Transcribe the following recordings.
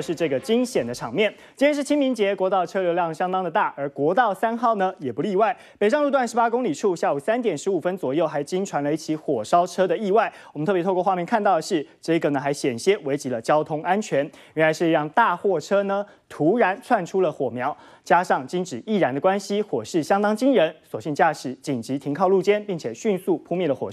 是这个惊险的场面。今天是清明节，国道车流量相当的大，而国道三号呢也不例外。北上路段十八公里处，下午三点十五分左右，还惊传了一起火烧车的意外。我们特别透过画面看到的是，这个呢还险些危及了交通安全。原来是一辆大货车呢突然窜出了火苗，加上金止易燃的关系，火势相当惊人。所幸驾驶紧急停靠路肩，并且迅速扑灭了火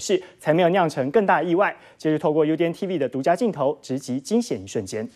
势，才没有酿成更大意外。接着透过 UDN TV 的独家镜头，直击惊险一瞬间。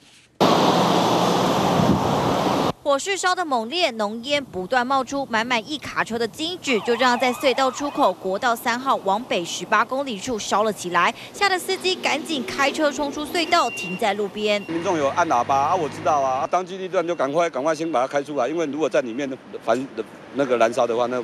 火势烧得猛烈，浓烟不断冒出，满满一卡车的金纸就这样在隧道出口国道三号往北十八公里处烧了起来，吓得司机赶紧开车冲出隧道，停在路边。民众有按喇叭啊，我知道啊，当机立断就赶快赶快先把它开出来，因为如果在里面的燃那个燃烧的话，那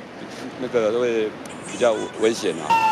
那个会比较危险啊。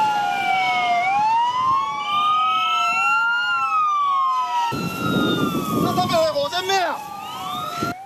那上面有火生灭啊！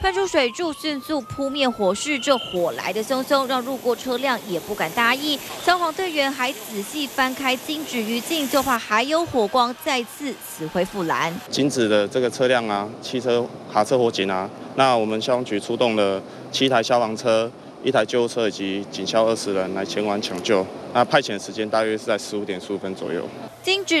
喷出水柱，迅速扑灭火势。这火来的汹汹，让路过车辆也不敢大意。消防队员还仔细翻开金纸余烬，就怕还有火光再次死灰复燃。金纸的这个车辆啊，汽车、卡车、火警啊，那我们消防局出动了七台消防车。一台救护车以及警消二十人来前往抢救，那派遣时间大约是在十五点十五分左右。金纸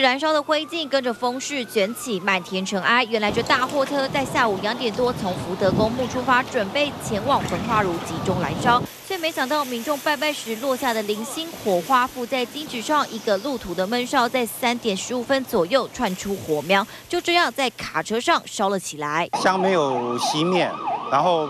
燃烧的灰烬跟着风势卷起，漫天尘埃。原来这大货车在下午两点多从福德公墓出发，准备前往焚化炉集中燃烧，却没想到民众拜拜时落下的零星火花附在金纸上，一个路途的闷烧在三点十五分左右窜出火苗，就这样在卡车上烧了起来。香没有熄灭，然后。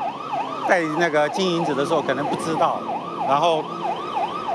在那个经营者的时候，可能不知道，然后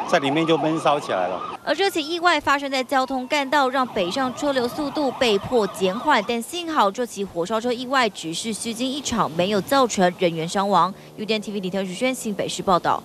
在里面就闷烧起来了。而这起意外发生在交通干道，让北上车流速度被迫减缓。但幸好这起火烧车意外只是虚惊一场，没有造成人员伤亡。UDN TV 李天宇轩新北市报道。